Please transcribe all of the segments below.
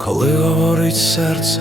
говорить серце,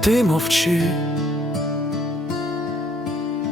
ти мовчи,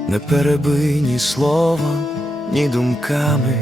не перебий ні словом, ні думками,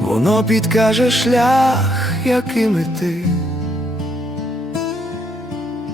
воно підкаже шлях, яким іти,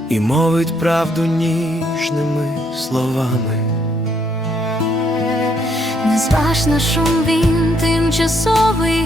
і мовить правду ніжними словами. Не зваж на шум він тимчасовий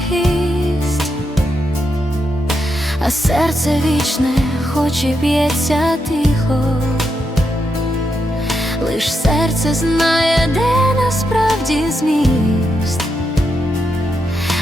а серце вічне, хоч і б'ється тихо, лиш серце знає, де насправді зміст,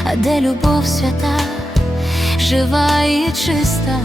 а де любов свята, жива і чиста.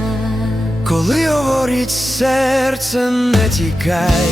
Коли говорить серце, не тікай,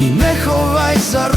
і не ховай за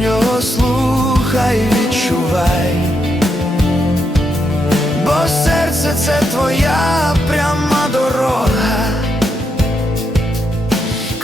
нього, слухай, відчувай, бо серце це твоя пряма дорога.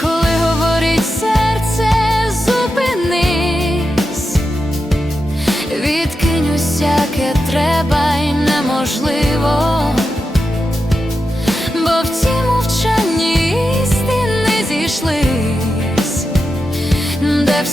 Коли говорить серце, зупинись, відкинь усяке треба і неможливо,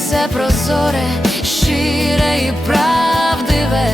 все прозоре, щире і правдиве.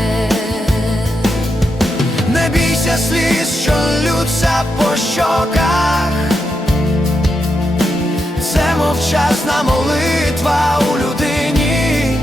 Не бійся сліз, що лються по щоках, це мовчасна молитва у людині.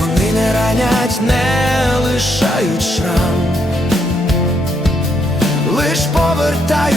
Вони не ранять, не лишають шрам, лиш повертають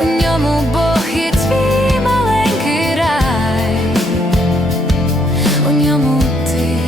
у ньому Бог і твій маленький рай, у ньому ти,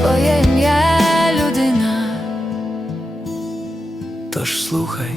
твоє ім'я людина. Тож слухай,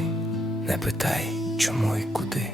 не питай, чому і куди.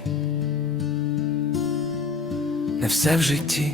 Не все в житті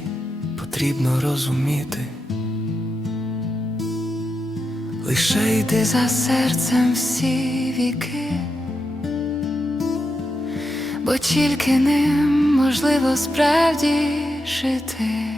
потрібно розуміти. Лише йди за серцем всі віки, бо тільки ним можливо справді жити.